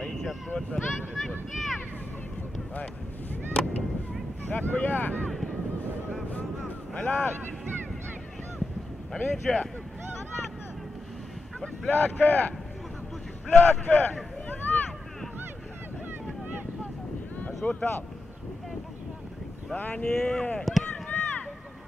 Aici toți alături de toți. Hai. Ia cu ea! Mai larg! La minge! Pleacă! Pleacă! Ajută-l! Dani!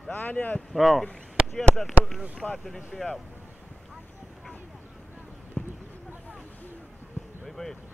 Dani! Bravo. Ce să în spatele tău? Băi băieți,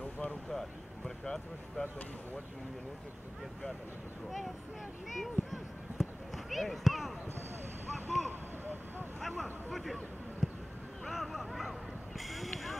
eu vă rugat, îmbrăcați-vă și stați aici, orice un minut și sunteți gata.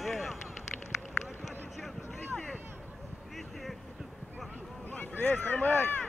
Ei, e, Кресь, тримай!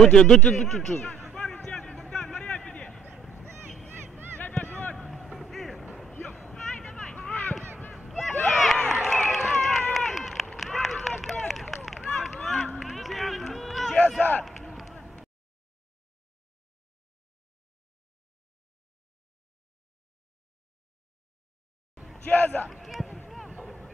Дути, дути, дути, чузи.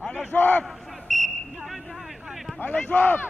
Алажов! Алажов!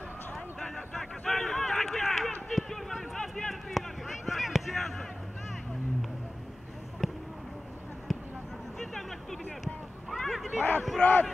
Mai aproape!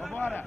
Coboară!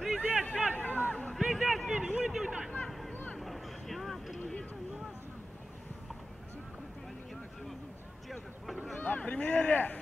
La primire! Hai, Bogdani,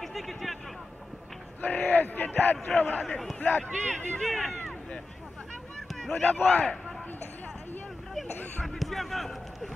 câștigă centru! Crezi, dai drumul la mine! Plac! Iди, иди! Nu da voie!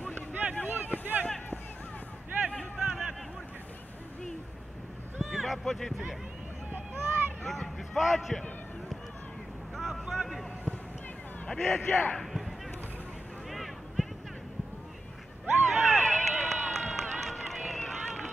Урки, Деви, урки, Деви!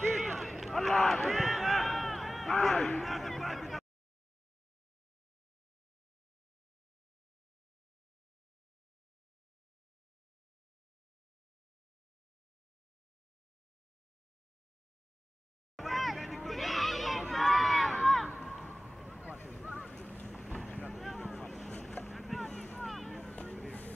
Деви, Юстана, это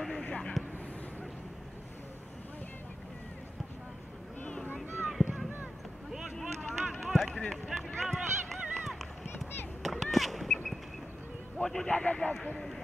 урки! Cris. Onde é que é, Cris?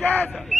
agenda.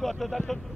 Gott, das hat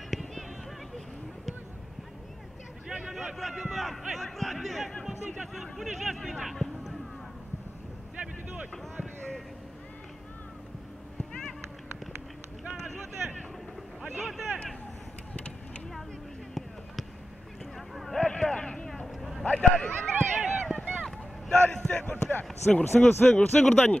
Seguro, seguro, seguro, seguro, Danha.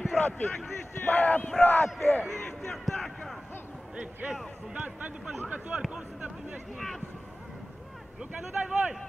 aproape! Mai aproape! Вместе атака! Ei, ei, soldat, stai după jucător, cum să te primești mingea? Luca, nu dai voi!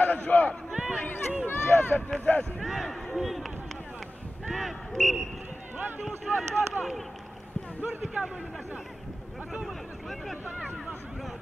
Afară joc! Ce să trezească? Foarte ușor, baba! Nu ridica mâinile așa! Asumă-le, că spune că toate sunt vașul greu!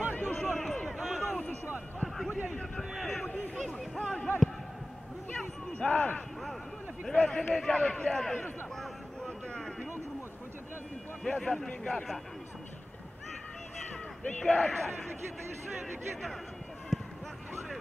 Foarte ușor, amândouă sunt ușoare! Unde e? Primul din urmă! Hai, hai! Da! Trebuie să mergi la piață! Te rog frumos, concentrează-te în poartă! Ia să fii gata! Fii gata! Никита, еши, Никита! Так, еши!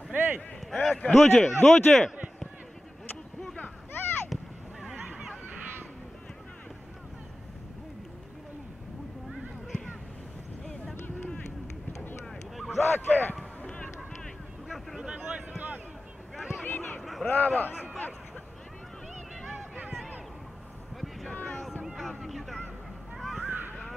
Andrei! Ecă! Du-te,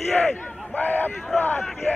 прикол! Бей! Mai aproape!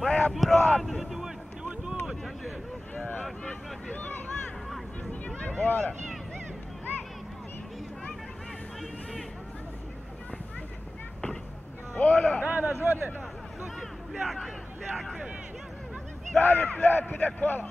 Mai aproape! Nu te uiți, te uiți, uite, Andrei! Bora! Olha! Dan, ajută! Ляка! Ляка! Dale, pleacă de acolo!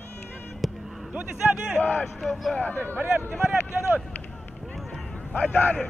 Du-te, Sebi! Faci tu, bă! Mă repede, mă repede, Ionut! Hai, Dale!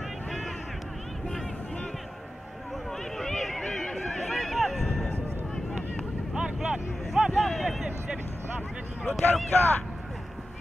Larg, Vlad! Vlad, larg este! Sebi, larg, trece Nu numărul. te arunca!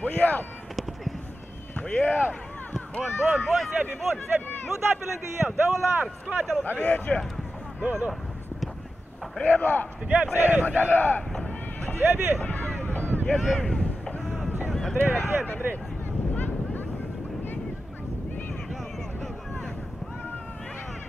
Cu el! Cu el! Bun, bun, bun, Sebi, bun, Sebi! Nu da pe lângă el, dă-o larg, scoate-l! Alege! Nu, nu! Prima! Știgem, Prima Sebi! de la! Sebi! Iese! Andrei, atent, Andrei!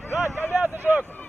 Vlad, calmează jocul!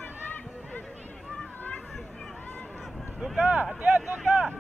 Luca, atent, Luca!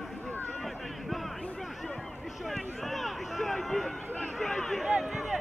Bine, bine!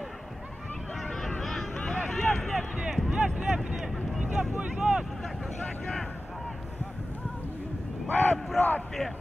Ești repede, ești repede! Nici o pui jos! Mai aproape!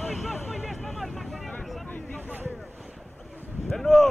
Pui jos, pui, ești pe mare, dacă Nu!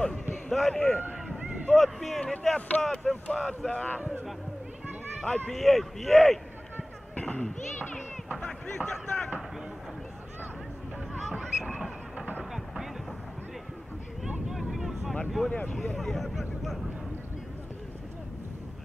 Dani! Tot bine, de față în față! a? Hai pe ei, pe ei! Так, Виктор, так! Марконя, вверх!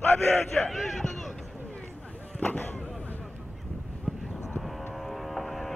Ловите! Ближе, Данут!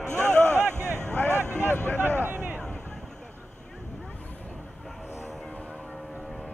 Сынок! Моя сынок!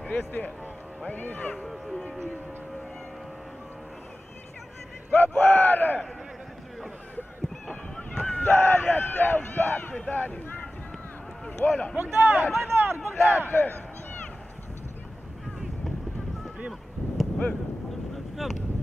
Кристи, mai ниже! Coboară! Dale até o joacă, Dani! Olha! Bogdan, mai larg, Bogdan! Pleacă! Bă,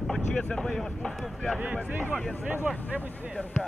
bă, ce să bă, eu am spus cum pleacă, bă, Singur, ce să- singur, trebuie să Uite, ruca.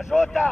Ajută!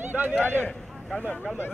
Bogdan, Dani, merge! Calmăm, calmăm!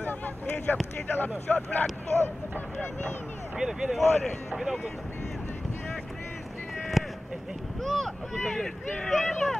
Mingea cu tine la picior, pleacă tu! Vine, vine! Bune! Vine Augusta! Augusta, vine!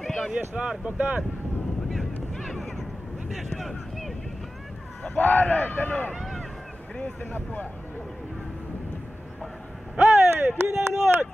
Bogdan, ești larg, Bogdan! Coboară, de nu! Cristi înapoi! Hei, bine Ionuț!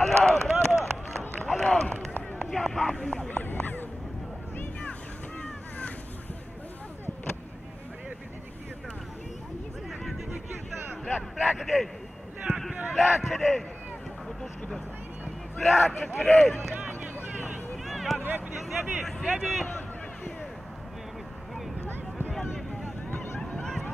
Alo! Bravo! Alo! Ia bate! Pleacă, pleacă de aici! Pleacă de aici! Pleacă, Cristi! Bogdan, repede, Sebi, Sebi!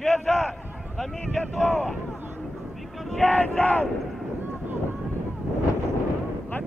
Cezar! La mingea a doua! Cezar! La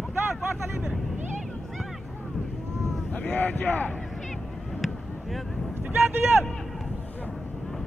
Bogdan, poarta liberă! La mingea! Stigat de el!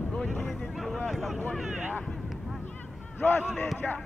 Nu ține tu ăsta, bolile, Jos mingea!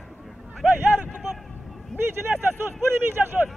Băi, iar cu bă- mingile astea sus, pune mingea jos!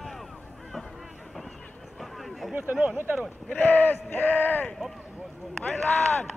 Augusta, nu, nu te arunci! Cristi! Hop, Mai larg!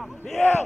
El!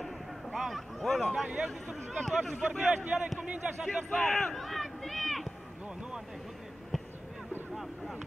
Calm! Ăla! Dar ești sub jucător și vorbești, el e cu mingea și adversar! Nu, nu, Andrei, nu trebuie! Calm, calm!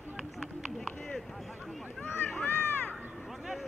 Corner?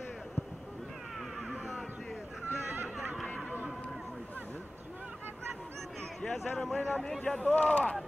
Cezar rămâi la mingea a doua!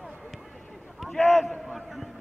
Cezar!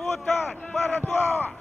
Scută! Fără doua!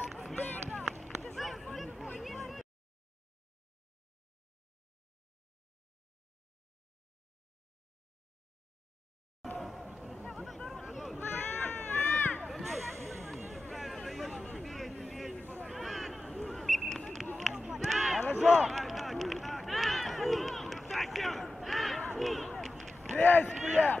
Crezi cu el!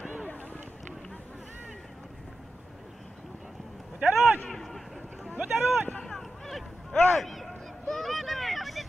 Nu te rogi! Nu te rogi! Ei!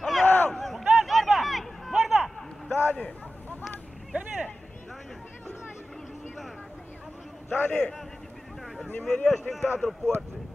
Alo! Bogdan, vorba! Vorba! Dani! Termine! Dani! Nimeriești în cadrul porții!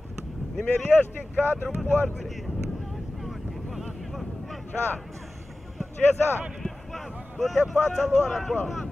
Nimeriești în cadrul porții! Așa! Cezar! Du-te fața lor acolo!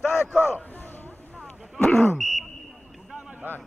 Stai acolo! Hai!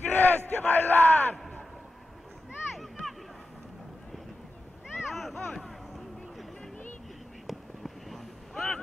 Блядь,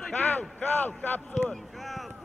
cal cal captura. Calma,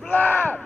Blá!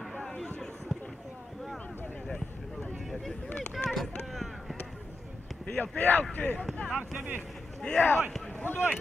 Piel, piel, querido! Dá pra você ver! Piel! Um, dois!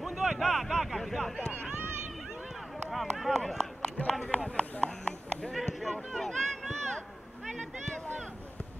Um, dois! Dá, dá, Gabi, dá! Bravo, bravo! Vai lá dentro!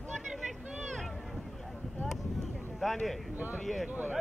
Corta mais tudo! Dani, între ei acolo.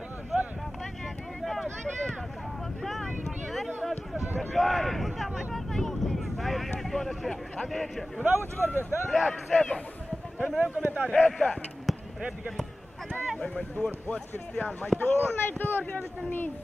Stai în cantonă aceea. Amice! Nu auzi ce vorbesc, da? Pleacă, Seba! Terminăm comentariul. Pleacă! Replică, Mai, mai dur, poți, Cristian, mai dur! mai dur decât mine.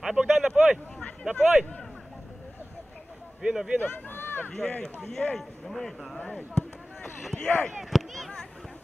Hai, Bogdan, înapoi! Înapoi! Vino, vino! Ei, ei, rămâi. Ei!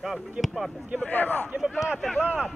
Kao, s kim pataš, s lá pataš, s kim pataš, glad!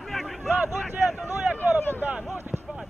Glad, uči eto, nuja koro Bogdan, nuši ću lá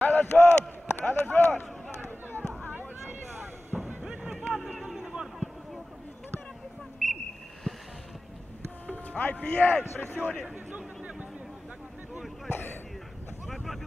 Hvala Žop! Hvala Žop! Mai Bogdane,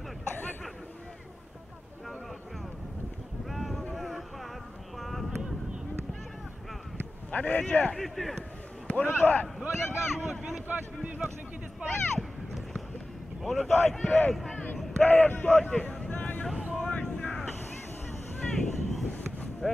măi! Te uiți, vezi ce minge ăsta! Dale! Dale! Poate îți schimbă partea, a?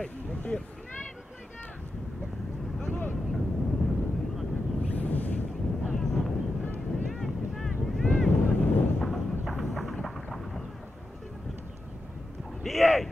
Cristi, atac! Vin,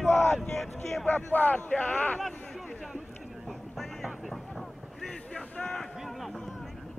Vlad!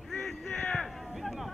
Cristi! Vin, Vlad!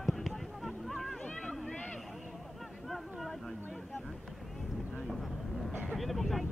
Vine, Bogdan!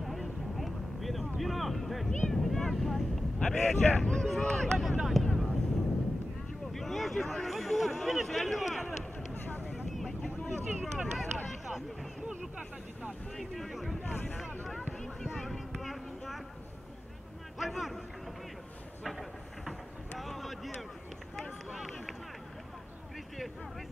Vino, vino! Amice! Hai, Bogdan! Vine, vine,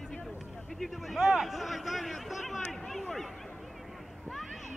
Iди tu! Иди давай! Давай, Даня, давай! Ой! Быстрее, браво! Vai, Vladu! Молодец, Марк! Да, Владу! Да, Владу! Да,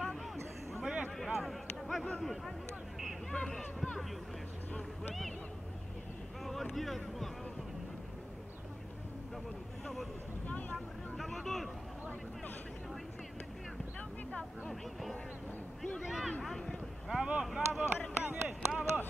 Браво, браво! Денис, браво!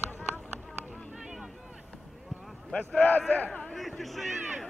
Пестрезе! Кристи, шире!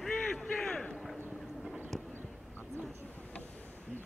Кристи!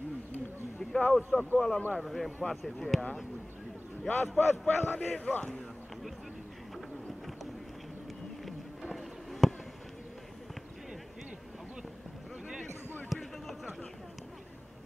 Adică Și cauți acolo mai vrem face ce ea. Ia spus până la mijloc.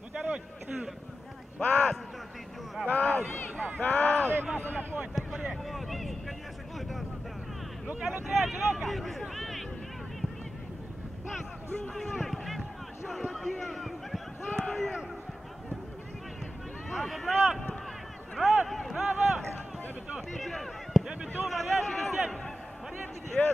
Nu te rogi! Pas! Cal! Cal! Luca, nu trece, Luca!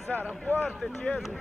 50! Cezar, în poartă, Cezar!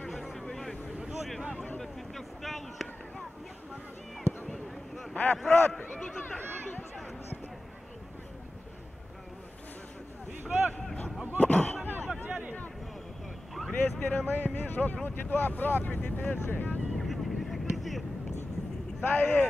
Ты достал уже! Mai aproape! Igor! Augusto, vino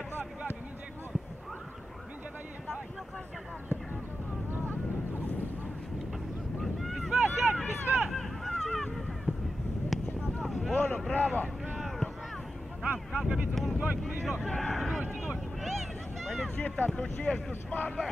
în Bună, bravo! Cam, cam, Gabiță, unul, doi, cu mijloc! Te duci, te duci! Măi, Nikita, tu ce ești dușman, bă?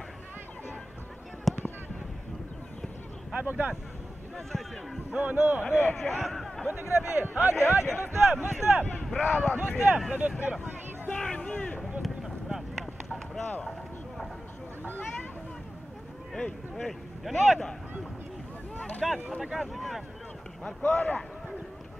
Hai, Bogdan! Nu, nu, nu! Alege! Nu te grăbi! Haide, haide, nu stăm, nu stăm! Bravo, Nu Cristi! stăm! Să duci prima! Stai, nu! Să duci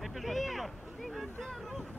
prima, bravo! Bravo! Ei, ei! Ionut!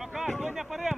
Bogdan, atacați de tine! Marcorea!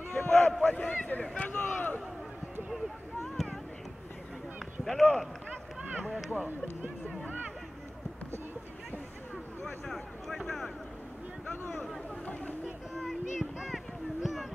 E pe jos, e pe jos! Blocaj,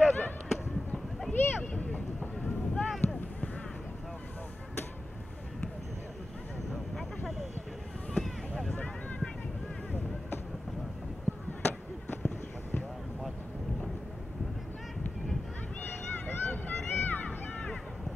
Браво, Чеза!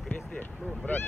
Крести, ну, брат.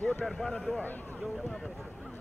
Супер, бана два.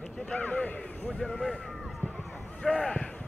Никита Рымы, Гуди Рымы. Ше!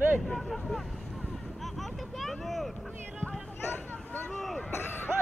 Hai,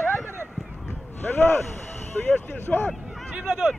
hai, bine! Servus! Tu ești în joc! Și Vladut!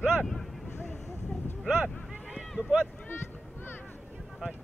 Vlad! Vlad! Nu pot? Hai!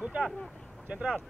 Luca! Central!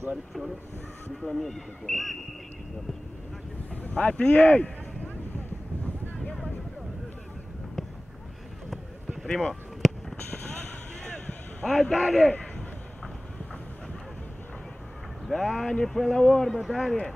Doare piciorul? Du-te la medic acolo. Hai, pe ei! Primo! Hai, Dani! Dani, până la urmă, Dani!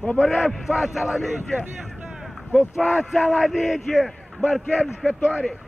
Coborâm cu fața la minge! Cu fața la minge! Marchem jucătorii!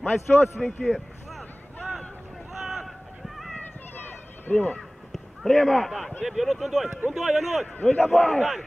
Mai sus, Finchir! Prima! Prima! Da, Reb, Ionuț, un doi. Un doi, Ionuț. Nu-i da bola! Bogdane.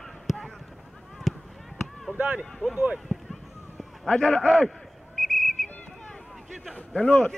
Bogdane, un doi. Hai de Ei! Denut!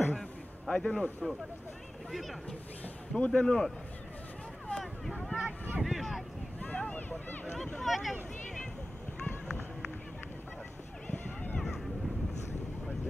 Hai Denut, tu! Tu Denut!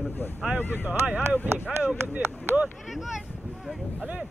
Vine cu Hai, Augusto, hai, hai un pic, hai, Augustin. Nu? Alin!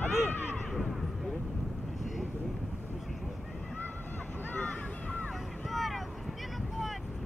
Alin!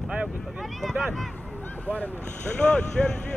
Hai, Augusto, vine. Bogdan, Bora, meu. Minuto, cheiro de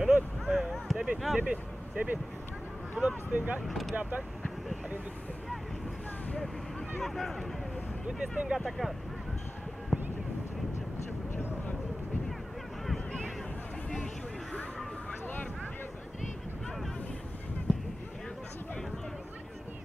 Yanut, é, Sebi, Sebi, Sebi. Bunu pistten gel, silahtan. Hadi dur. Dur pistten gel takan.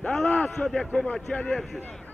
Да ладно, lá, seu кума, че лезешь?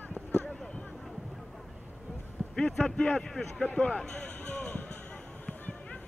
Jucători!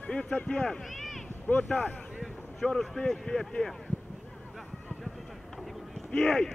Fiți atenți! Căutați! Ciorul stâng, fie atent! Fie-i!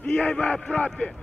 Fie-i mai aproape!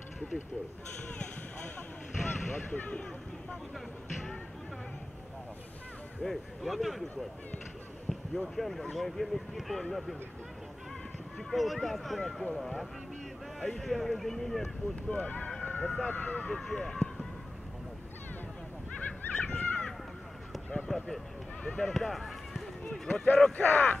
Não te arrocar!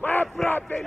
Vai pra bem,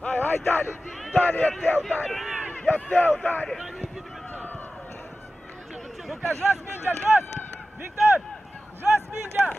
Vai, vai, Dani! Dani, é teu, Dani! É teu, Dani! Ну-ка, жёст, Миндя, жёст! Виктор! Миндя!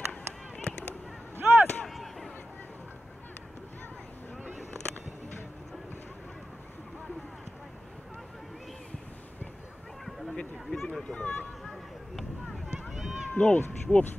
Snow, ups,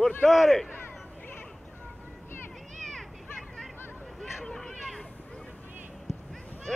Portare!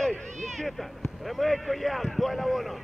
Ei, Nikita, rămâi cu el, 2 la 1.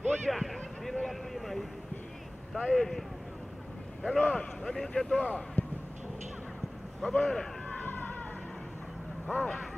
Bugea, vină la prima aici. Stai aici. Te luați, la minge două. Coboară. Hai.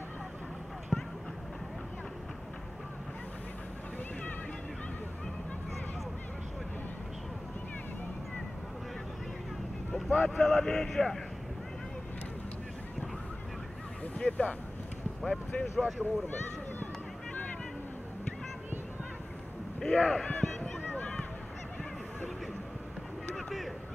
Cu fața la minge. Nikita, mai puțin joacă în urmă. El!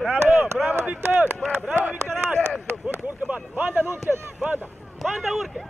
Bravo, bravo, Victor! Bravo, Victoraș! Urcă, urcă, banda! Banda, nu încet! Banda! Banda, urcă!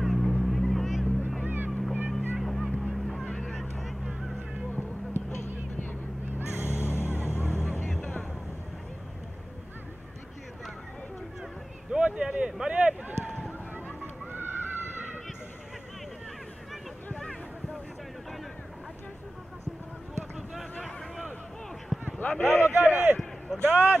Bravo! Gabi! Bogdan!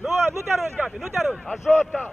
Nu, nu te arunci, Gabi, nu te arunci! Ajută!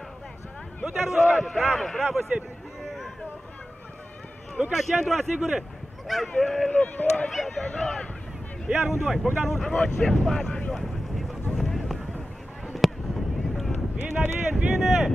Nu te arunci, Gabi! Bravo, bravo, Sebi! Luca, centru, asigură! Iar un doi, Bogdan urcă! O ce faci? Vine, Alin, vine!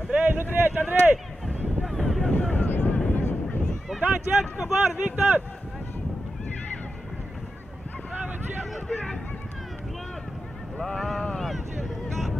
Andrei, nu treci, Andrei! Bogdan, ce cobor, Victor! Las!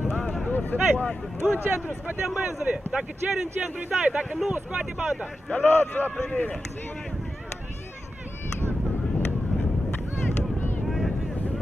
Las, nu se Hei, poate! nu în centru, scoatem benzile! Dacă ceri în centru, îi dai, dacă nu, scoate banda! Căloți la primire!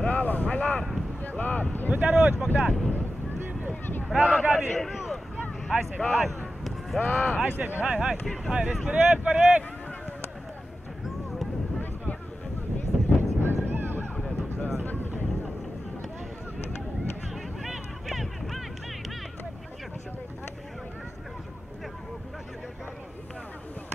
Bravo, mai larg! Larg! Nu te arunci, Bogdan! Bravo, Gabi! Hai, Sebi, hai! Da! Hai, Sebi, hai, hai! Hai, respirăm, corect!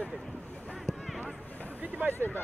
Câte minute sunteți? Câte mai sunt, da?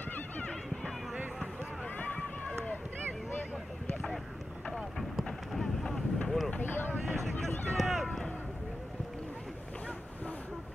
Unu.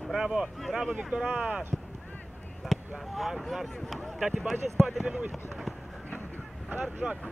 Bravo! Bravo, Victoraș! Larg, larg, larg, larg! Dar te bagi în spatele lui! Larg joacă!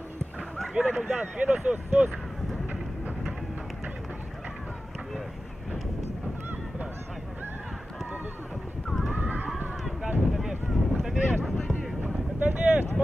Vino, Bogdan! Vino sus, sus!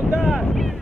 Stop that!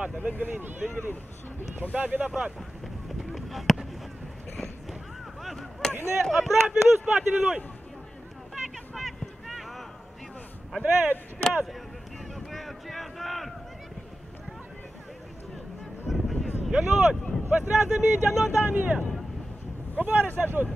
coadă, lângă linie, lângă linie. Bogdan, vine aproape. Vine aproape, nu spatele lui! Andrei, anticipează! Ionut, păstrează mingea, nu da mie! Coboară și ajută!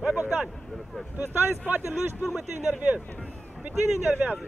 Băi Bogdan, tu stai în spatele lui și pe urmă te enervezi. Pe tine enervează.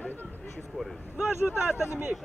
Și scorezi. Nu ajută asta nimic.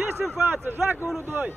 Ieși în față, joacă 1-2.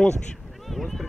11. 11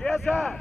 Десять!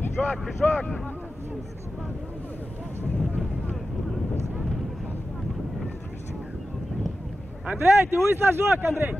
Пижак, пижак! Андрей, ты уйди сложок, Андрей!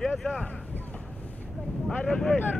Десять! Арабы!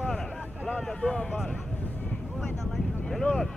bara. Vlad, a doua bara. Nu mai da live. Venut!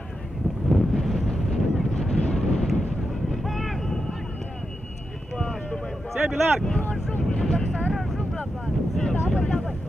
Sebi, larg!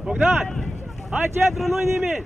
Bogdan! Hai centru, nu-i nimeni!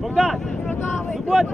Bogdan! Subot!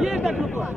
Ești acolo!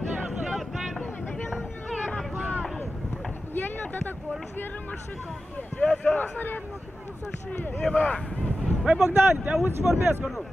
також віримо шикарно. Іва! Ой, Богдан, я лучше форме скажу.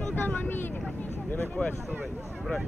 Ну, там амінь. Не викуєш, що ви. Брать,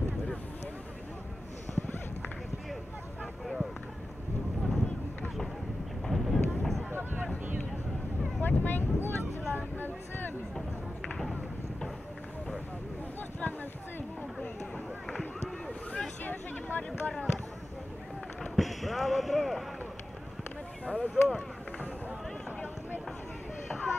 Хоть мой куст.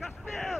Каспир!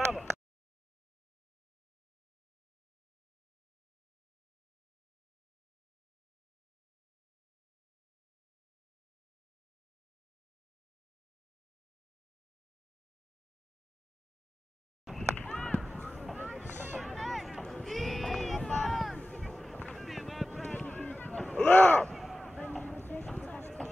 Bravo.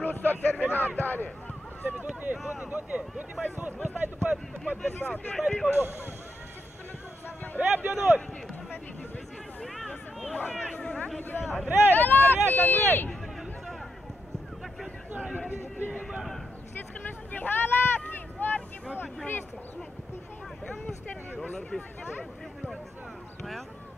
Revolution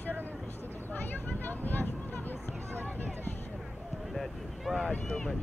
Ще одну кричите. А я ж прибився, хлопець, ще. Блядь, пачка в мене.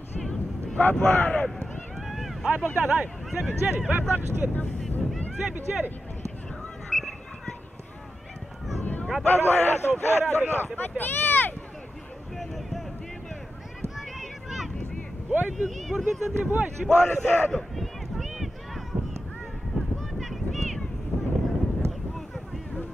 Кабарик! Ай, Богдан, ай! Себе, Черри, vai aproape Черри! Себе, Черри! Gata, gata, Băbăieți, Voi vorbiți între voi și... Bă, Rezedu!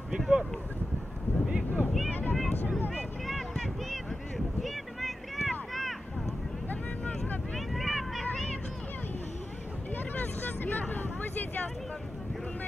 Victor! Victor!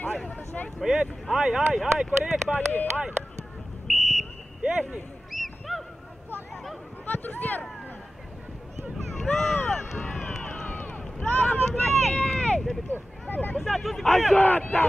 Hai, băieți, hai, hai, hai, corect, Balin, hai! Jota!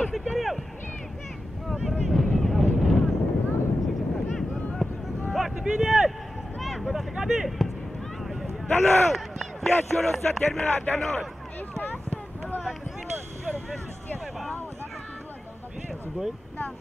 Forte, Vini! Gabi! Tá não! E a terminat, Danon! Sunt doi? Da.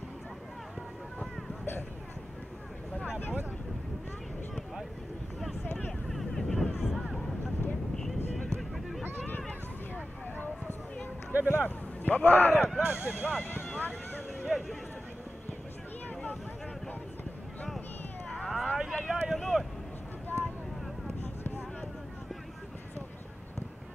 Trebuie larg! Vambora! Atrás!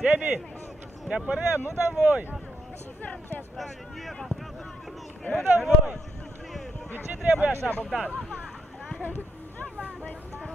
Sebi, ne apărăm, nu dăm voi! Nu dăm voi! De ce trebuie așa, Bogdan?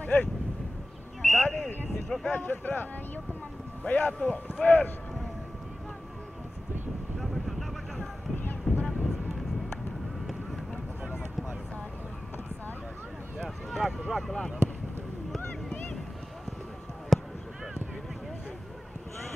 Ei! Dani, dislocat central! Băiatul, vârș! Joacă, joacă, la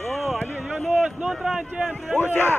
Nu, Alin, Ionuț, nu intra în centru, Ionuț! Uite!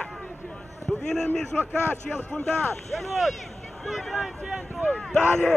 Tu vine în mijlocaș, el fundat! Ionuț, nu intra în centru! Dale!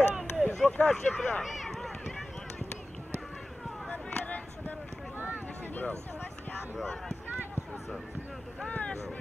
Mijlocaș ce prea! Bravo! Bravo! Bravo!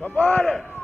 Coboară!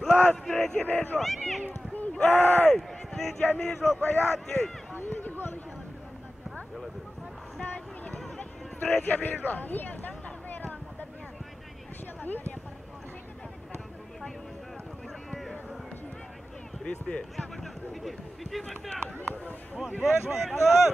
Vlad, strige mijloc! Ei! Strige mijloc, băiatii! Strige mijloc! Cristi! Ești Victor!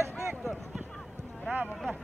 Ești Victor! Bravo, bravo!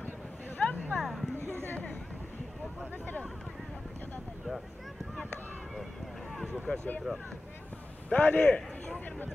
Da. blocat central. Dani!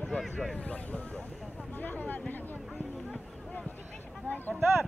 Joacă, joacă, joacă, joacă. Portar!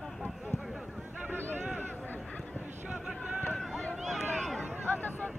Asta sunt...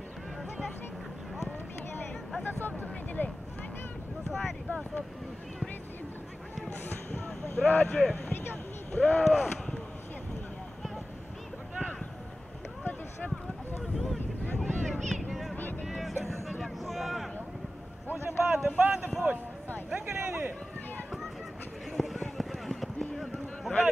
Asta sunt 8.000 de lei. Da, sunt 8.000. Trage!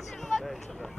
Браво. Дай сюди.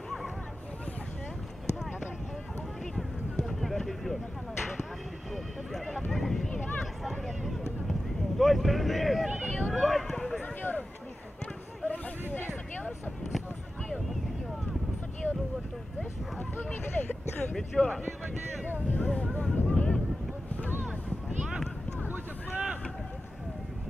Куда ты идешь? С той стороны! С той стороны! Мячо!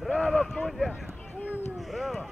Браво, Кузя! Браво!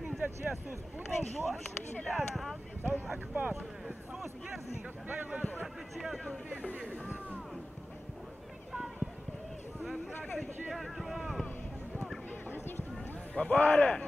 Nu mergi ca mingea aceea sus, pune în jos și înghează. Sau fac pas. Sus, pierzi mingea. Hai în jos. Бабаре!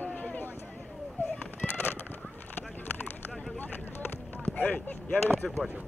Ей, я міліцію хочу.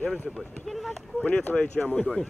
Я міліцію хочу. Вони твої чому дочь.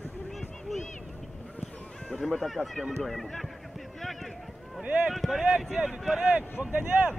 Вот мы так скажем доему. Корект, корект, Сергій, корект. Богданєв,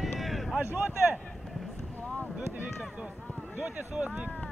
а жути? Жути, Віктор, сус. Жути, сус, Віктор.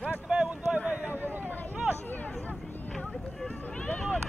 Как тебе ундой вояв? Прош! Завод,